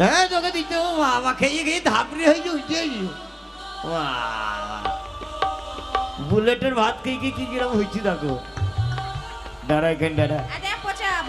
হ্যাঁ তোকে দিত বাবা খেয়ে খেয়ে ধাপড়ি হয়ে উঠে বুলেটের ভাত খেয়ে খেয়ে কি কিরম হয়েছে দেখো। দাঁড়া এখানে দাঁড়া।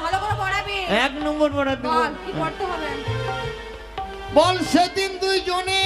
ভালো করে পড়াবি। এক নম্বর পড়া দেবো বল কি হবে? বল সেদিন দুইজনে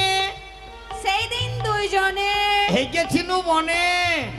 সেই দিন দুইজনে হেগেছিল বনে।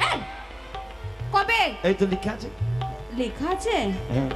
এই, কবে? এই তো লেখা আছে। লেখা আছে? হ্যাঁ।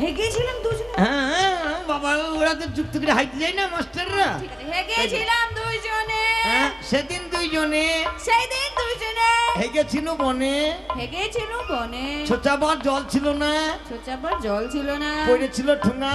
হেগেছিলাম দুজনে? হ্যাঁ, হ্যাঁ, বাবা ওরা তো যুক্ত করে হাইতে যায় না মাস্টাররা। হেগেছিলাম দুইজনে হ্যাঁ, সেদিন দুইজনে। সেই দিন দুইজনে হেগেছিল বনে। হেগেছিল বনে। ছোচাবার জল ছিল না। ছোচাবার জল ছিল না। পড়েছিল ঠুঙা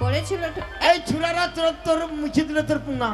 পড়েছিল এই ছুরারা তোর তোর মুছে দিল তোর পুঙা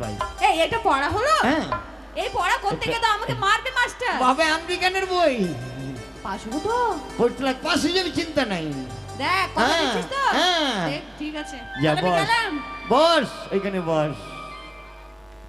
ভাই? এই এটা পড়া হলো? হ্যাঁ। এই পড়া করতে গিয়ে তো আমাকে মারবে মাস্টার। বাবা আমেরিকানের বই। পাশবো তো? পড়তে লাগ পাশে যাবে চিন্তা নাই। দেখ কথা হ্যাঁ, দিচ্ছিস তো? হ্যাঁ। ঠিক আছে। যা বস। বস এখানে বস।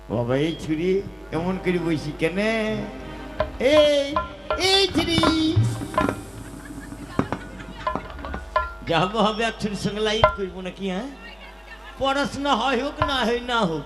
বাবা এই ছুরি এমন করে বসি কেন? এই এই ছুরি। যাব হবে এক ছুরির সঙ্গে লাইন করব নাকি হ্যাঁ? পড়াশোনা হয় হোক না হয় না হোক।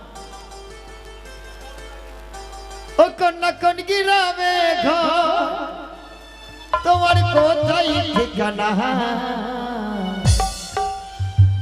ও কন্যা কোন গিরামে ঘর? তোমার কোথায় ঠিকানা?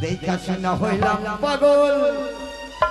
দেখা শোনা হইলাম পাগল,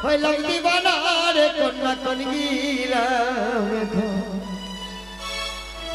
হইলাম দিবানা রে কন্যা কোন গিরামে ঘর।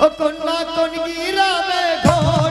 ও কন্যা কোন গিরামে ঘর।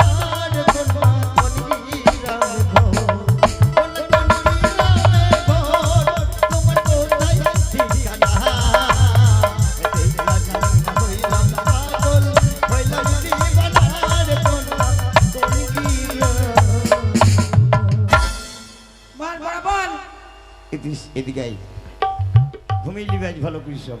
ঘুমিয়ে ভালো করিস সব।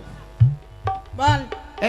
বল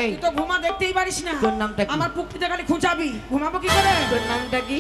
এই। তুই তো ঘুমা দেখতেই পারিস না। তোর নামটা কি? আমার পুক্তিতে খালি খুঁচাবি ঘুমাবো কি করে? তোর নামটা কি?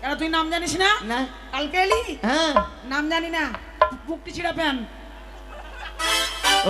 কেন তুই নাম জানিস না? না। কালকে এলি? হ্যাঁ। নাম জানি না। পুকটি ছিড়া প্যান।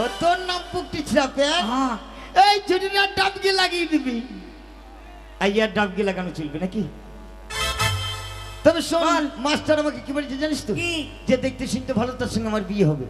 ও তোর নাম পুকটি ছাপে হ্যাঁ। এই ছুটিটা ডাবকে লাগিয়ে দিবি। আইয়ার ডাবকে লাগানো চলবে নাকি? তবে শোন মাস্টার আমাকে কি বলেছে জানিস তো? কি? যে দেখতে শুনতে ভালো তার সঙ্গে আমার বিয়ে হবে।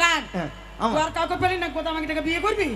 কার? হ্যাঁ। তুই আর কাউকে পেলি না কোথাও আমাকে টাকা বিয়ে করবি?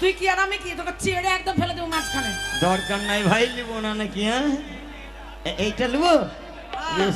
তুই কি আর আমি কি? তোকে ছেড়ে একদম ফেলে দেবো মাঝখানে। দরকার নাই ভাই নেব না নাকি হ্যাঁ? এইটা নেব?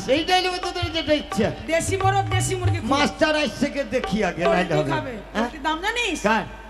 সেইটাই নেব তোদের যেটা ইচ্ছা। দেশি মোরগ দেশি মুরগি। মাস্টার আসছে কে দেখি আগে নাইলে হবে হ্যাঁ? দাম জানিস?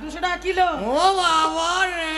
দুশো টাকা কিলো। ও বাবা রে!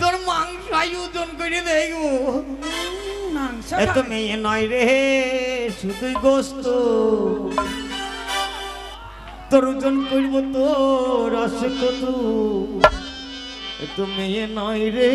তোর মাংস আই ওজন করে দেখব মাংস এত মেয়ে নয় রে শুধুই গোস্ত। তর্জন করব তো রস কত মেয়ে নয় রে,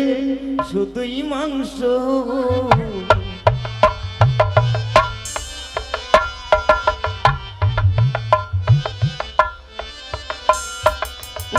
শুধুই মাংস।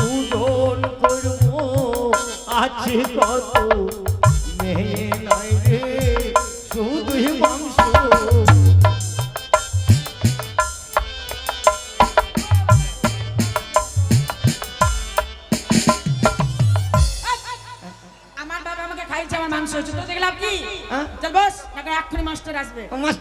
উদোল করব, আছে কত মেয়ে।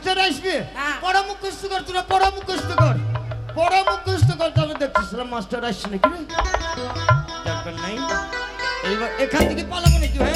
আসবে আসবে? হ্যাঁ। পড়া মুখস্থ কর তোরা পড়া মুখস্থ কর। পড়া মুখস্থ কর তবে মাস্টার আসছে নাকি দরকার নাই? এইবার এখান থেকে পালাবো নাকি ভাই?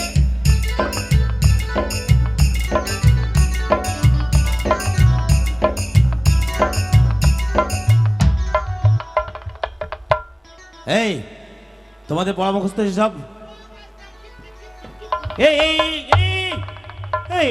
এই তোমাদের পরামর্শ তো সব? এই এই এই,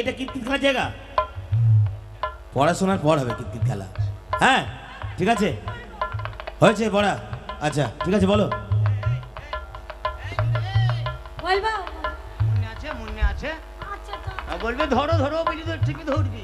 এটা খেলার জায়গা? পড়াশোনার পর হবে কীর্তির খেলা। হ্যাঁ ঠিক আছে? হয়েছে পড়া? আচ্ছা ঠিক আছে বলো। বলবা? মনে আছে মনে আছে। আচ্ছা বলবে ধরো ধরো বলি তো ঠিকই ধরবি।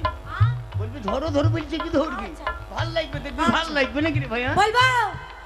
বলবি ধরো ধরো বলি ঠিকই ধরবি। আচ্ছা। ভালো লাগবে দেখবি ভালো লাগবে নাকি রে ভাইয়া? বলবা?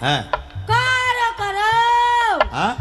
হ্যাঁ। করো করো হ্যাঁ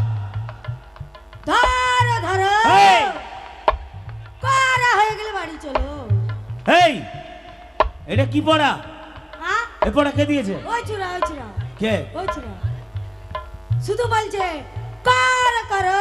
ধরো ধরো। এই! করা হয়ে গেলে বাড়ি চলো। এই এটা কি পড়া? হ্যাঁ? এ পড়া কে দিয়েছে? ওই চূড়া ওই চূড়া। কে? ওই চূড়া। শুধু বলছে কার করো।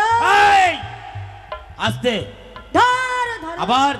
এই! আস্তে। ধরো ধরো। আবার।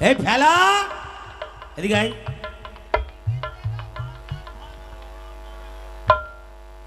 এই ফেলা! এদিকে আই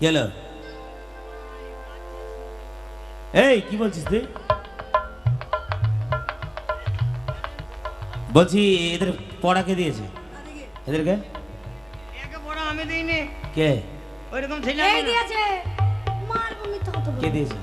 হলো? এই কি বলছিস তুই? বলছি এদের পড়া কে দিয়েছে? এদেরকে? একে বড় আমি দিইনি। কে? ওইরকম ছেলে এই আমি না। দিয়েছে? মারবো মিথ্যা কথা কে দিয়েছে?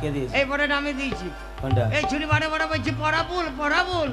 কে দিয়েছে? এই বড়টা আমি দিয়েছি। কোনটা? এই ছুরি বারে বারে বলছি পড়া বল পড়া বল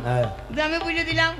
আমি বুঝে দিলাম।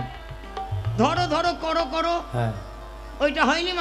ধরো ধরো করো করো। হ্যাঁ। ওইটা হয়নি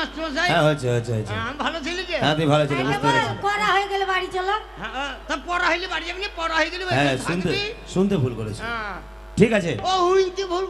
হ্যাঁ হয়েছে হয়েছে হয়েছে। হ্যাঁ, আমি ভালো ছেলে যে? হ্যাঁ তুই ভালো ছিল বুঝতে পেরেছি। করা হয়ে গেলে বাড়ি চলো। হ্যাঁ, হ্যাঁ, তা পড়া হইলে বাড়ি যাবি না? পড়া হয়ে গেলে হ্যাঁ শুনতে শুনতে ভুল করেছে। হ্যাঁ। ঠিক আছে। ও হুইনতে ভুল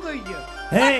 এই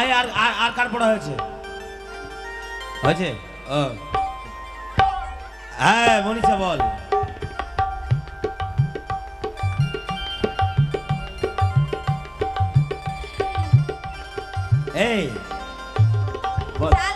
এই আর আর- আর কার পড়া হয়েছে? হয়েছে? ও। হ্যাঁ মনীষা বল। এই বল।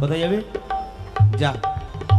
কোথায় যাবি? যা।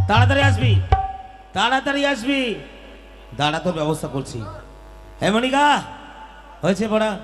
তাড়াতাড়ি আসবি। তাড়াতাড়ি আসবি। দাঁড়া তোর ব্যবস্থা করছি। হ্যাঁ মনিকা? হয়েছে পড়া?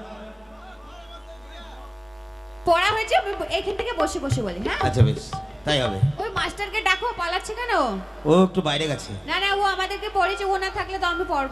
পড়া হয়েছে এখান থেকে বসে বসে বলি হ্যাঁ? আচ্ছা বেশ। তাই হবে। ওই মাস্টারকে ডাকো পালাচ্ছে কেন? ও একটু বাইরে গেছে। না না ও আমাদেরকে পড়েছে ও না থাকলে তো আমি পড়-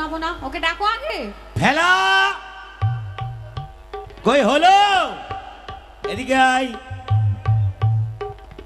আহ, না। ওকে ডাকো আগে। ফেলা! কই হলো? এদিকে আই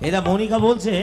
এরা মনিকা বলছে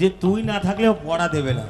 যে তুই না থাকলেও পড়া দেবে না।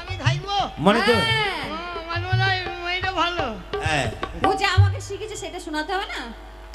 আমি থাকব? মানে তো হ্যাঁ। মনে হয় এটা ভালো। হ্যাঁ। ও যে আমাকে শিখেছে সেটা শোনাতে হবে না?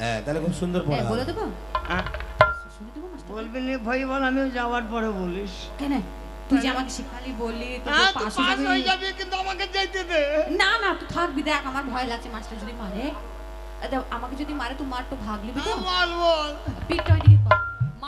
হ্যাঁ তাহলে খুব সুন্দর পড়া বলে দেবো? হ্যাঁ, শুনে দেবো মাস্টার? বলবি নি ভাই বল আমিও যাওয়ার পরে বলিস। কেন? তুই যে আমাকে শিখালি বললি তো পাস হয়ে যাবি। কিন্তু আমাকে যেতে দে। না না তুই থাকবি দেখ আমার ভয় লাগছে মাস্টার যদি মারে। আমাকে যদি মারে তুই মার তো ভাগ নিবি তো। হ্যাঁ, বল বল।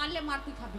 মারলে মারতে খাবি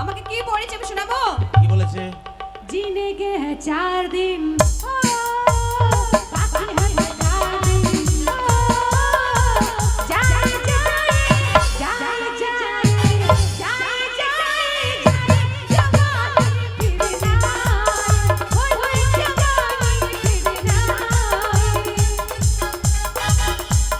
আমাকে কি বলেছে আমি শোনাবো? কি বলেছে? জিনে গে চার দিন।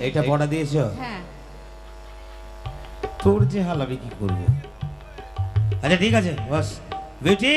এইটা পড়া দিয়েছ? হ্যাঁ। তোর যে হাল আমি কি করব? আচ্ছা ঠিক আছে বস। বিউটি!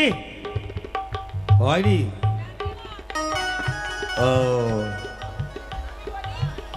হয়নি। ও।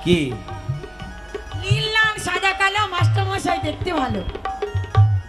কি? নীল লাল সাদা কালো মাস্টার মশাই দেখতে ভালো।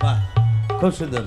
বাহ খুব সুন্দর।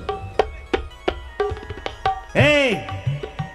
এই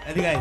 এদিকে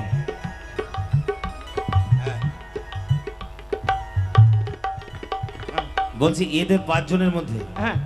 বলছি এদের পাঁচজনের মধ্যে হ্যাঁ।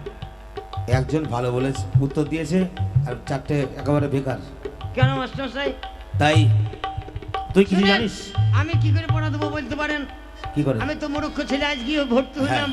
একজন ভালো বলে উত্তর দিয়েছে আর চারটে একেবারে বেকার। কেন মাস্টারমশাই? তাই তুই কিছু জানিস? আমি কি করে পড়া দেবো বলতে পারেন? কি করে? আমি তো মূর্খ ছেলে আজ গিয়ে ভর্তি হলাম।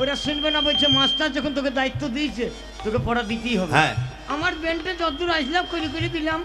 ওরা শুনবে না বলছে মাস্টার যখন তোকে দায়িত্ব দিয়েছে তোকে পড়া দিতেই হবে। হ্যাঁ। আমার বেন্টে যতদূর আসলাম করে করে দিলাম।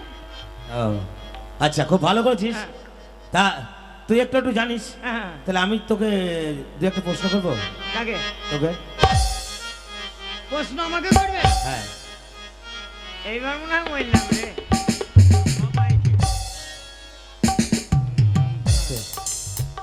ও আচ্ছা খুব ভালো করেছিস। হ্যাঁ। তা তুই একটু একটু জানিস হ্যাঁ। তাহলে আমি তোকে দু একটা প্রশ্ন করব। কাকে? তোকে। প্রশ্ন আমাকে করবে? হ্যাঁ। এইবার মনে হয় বললাম রে।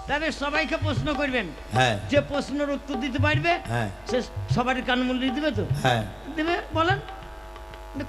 তবে সবাইকে প্রশ্ন করবেন। হ্যাঁ। যে প্রশ্নের উত্তর দিতে পারবে হ্যাঁ। সে সবারই কান মূল্য দিবে তো? হ্যাঁ। দেবে? বলেন।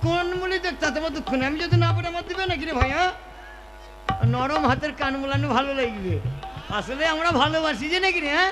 কোন মূল্য দেখ তাতে আমার দুঃখ নেই আমি যদি না পারি আমার দিবে নাকি রে ভাইয়া নরম হাতের কান মোলানো ভালো লাগবে। আসলে আমরা ভালোবাসি যে নাকি হ্যাঁ?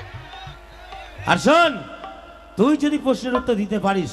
আর শোন তুই যদি প্রশ্নের উত্তর দিতে পারিস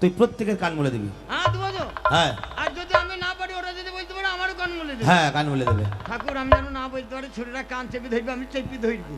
তুই প্রত্যেকের কান মুলে দিবি। হ্যাঁ দেবো তো? হ্যাঁ। আর যদি আমি না পারি ওরা যদি বলতে পারে আমারও কান মূল্য দেবে। হ্যাঁ কান মুলে দেবে। ঠাকুর আমি যেন না বলতে পারি ছোটরা কান চেপে ধরবে আমি চেপে ধরবো।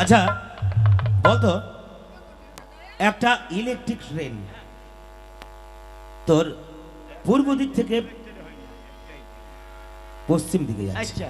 আচ্ছা বলতো একটা ইলেকট্রিক ট্রেন তোর পূর্ব দিক থেকে পশ্চিম দিকে যাচ্ছে। আচ্ছা।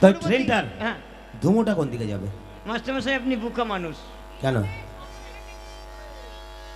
তোর ট্রেনটার হ্যাঁ। ধুমোটা কোন দিকে যাবে? মাস্টারমশাই আপনি বুকা মানুষ। কেন?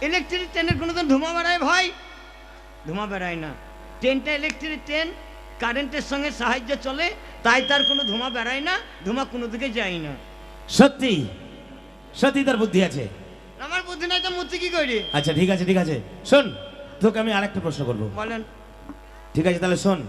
ইলেকট্রিক ট্রেনের কোনো দিন ধোঁয়া বেড়ায় ভাই ধোঁয়া বেড়ায় না। ট্রেনটা ইলেকট্রিক ট্রেন কারেন্টের সঙ্গে সাহায্য চলে তাই তার কোনো ধোঁয়া বেড়ায় না ধোঁয়া কোনো দিকে যায় না। সত্যি? সত্যি তার বুদ্ধি আছে? আমার বুদ্ধি নাই তো মূর্তি কি করি? আচ্ছা ঠিক আছে ঠিক আছে। শোন তোকে আমি আরেকটা প্রশ্ন করব। বলেন। ঠিক আছে তাহলে শোন।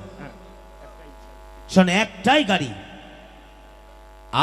শোন একটাই গাড়ি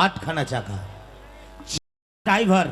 আটখানা চাকা ড্রাইভার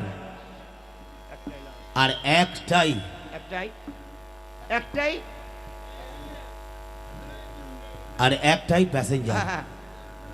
আর একটাই একটাই একটাই আর একটাই প্যাসেঞ্জার হ্যাঁ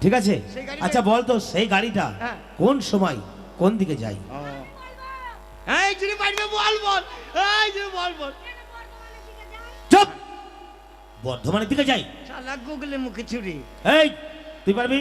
ঠিক আছে? আচ্ছা বল তো সেই গাড়িটা হ্যাঁ। কোন সময় কোন দিকে যায়। এই যদি পারবে বল বল। এই যদি বল বল। বর্ধমানের দিকে যাই। শালা গুগলে মুখে ছুরি এই তুই পারবি?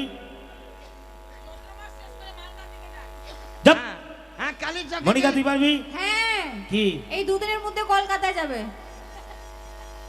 হ্যাঁ হ্যাঁ কালী চক মনিকা তুই পারবি? হ্যাঁ। কি? এই দুদিনের মধ্যে কলকাতায় যাবে।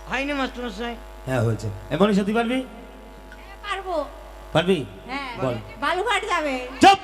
হয়নি মাস্টার মশাই। হ্যাঁ হয়েছে। এ মনীষা তুই পারবি? হ্যাঁ, পারব। পারবি? হ্যাঁ। বল। বালুঘাট যাবে। চুপ!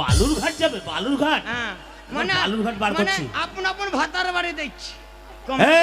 বালুরঘাট যাবে বালুরঘাট? হ্যাঁ। মানে বালুরঘাট বার মানে করছি। আপন আপন ভাতার বাড়ি দেখছি।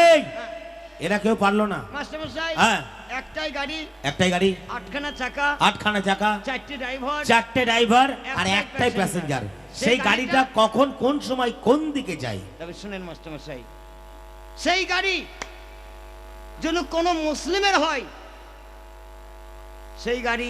এই! এরা কেউ পারল না। হ্যাঁ। একটাই গাড়ি একটাই গাড়ি আটখানা চাকা আটখানা চাকা চারটি ড্রাইভার চারটে ড্রাইভার আর একটাই প্যাসেঞ্জার সেই গাড়িটা কখন কোন সময় কোন দিকে যায়? তবে শুনেন মাস্টার মশাই সেই গাড়ি যেন কোনো মুসলিমের হয় সেই গাড়ি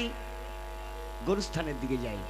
গরুস্থানের দিকে যায়।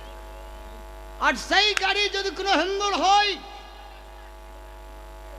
আর সেই গাড়ি যদি কোনো হিন্দুর হয়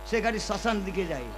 সে গাড়ি শ্মশান দিকে যায়।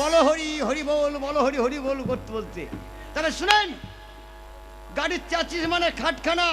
বলো হরি হরি বল বলো হরি হরি বল করতে বলতে তাহলে শুনেন গাড়ির চাচিস মানে খাটখানা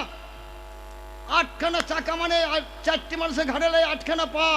আটখানা চাকা মানে চারটি মানুষের ঘাড়ে লাই আটখানা পা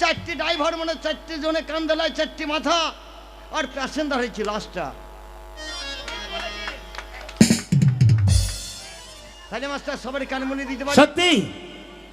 চারটি ড্রাইভার মানে চারটি জনে কান্দালায় চারটি মাথা আর প্যাসেঞ্জার হয়েছে লাস্টটা তাহলে মাস্টার সবার কানে মনে দিতে পারি? সত্যি?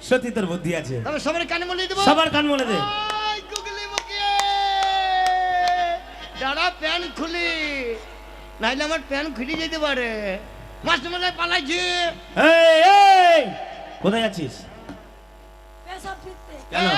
সত্যি তোর বুদ্ধি আছে। তবে সবার কানে মনে দেবো? সবার কান বলে দে আই, গুগলি মুখে দাঁড়া প্যান খুলি। নাইলে আমার প্যান খুলে যেতে পারে। মাস্টার মশাই পালাইছে। এই এই! কোথায় যাচ্ছিস? কেন?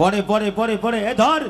পরে পরে পরে পরে। এ ধর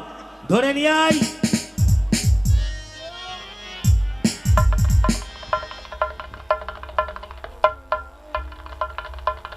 ধরে নিয়ে আয়।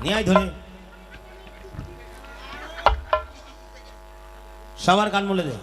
নিয়ে আয় ধরে। সবার কান বলে দে।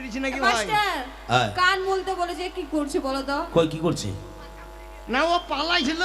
বলেছি নাকি ভাই? মাস্টার হ্যাঁ। কান বলতে বলেছে কি করছে বলো তো? কই কি করছে? না ও পালাইছিল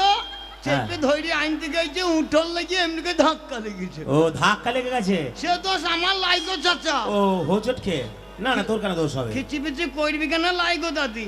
চেপে ধরে আনতে গেছে উঠল লেগে এমনি করে ধাক্কা লেগেছে। ও ধাক্কা লেগে গেছে? সে দোষ আমার লাইগো চাচা। ও হোচট খেয়ে না না তোর কেন দোষ হবে? খিচি পিচি করবি কেন লাইগো দাদি?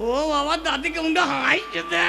ও বাবা দাদি কেমন হাইছে দে।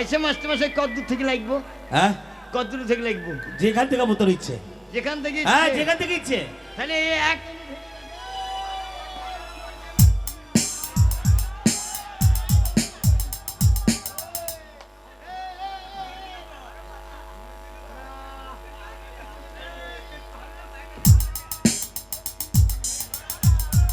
আচ্ছা মাস্টার মাসে কত দূর থেকে লাগবো? হ্যাঁ? কত দূর থেকে লাগবো। যেখান থেকে তোর ইচ্ছে। যেখান থেকে হ্যাঁ। যেখান থেকে ইচ্ছে তাহলে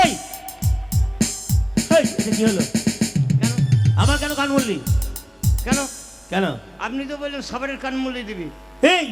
এই কি হলো? কেন? আমার কেন কান বললি কেন? কেন? আপনি তো বললেন সবারের কান মূল্য দিবি। এই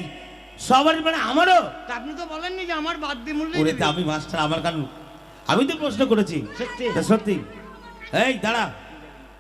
সবার মানে আমারও? আপনি তো বলেননি যে আমার বাদ দিয়ে মূল্য ওরে আমি মাস্টার আমার কান আমি তো প্রশ্ন করেছি। সত্যি? সত্যি? এই দাঁড়া।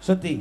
সত্যি?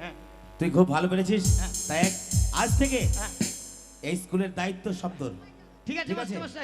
হ্যাঁ। তুই খুব ভালো পেরেছিস। হ্যাঁ। তাই আজ থেকে হ্যাঁ। এই স্কুলের দায়িত্ব সব তোর। ঠিক আছে ঠিক আছে।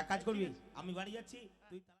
এক কাজ করবি আমি বাড়ি যাচ্ছি তুই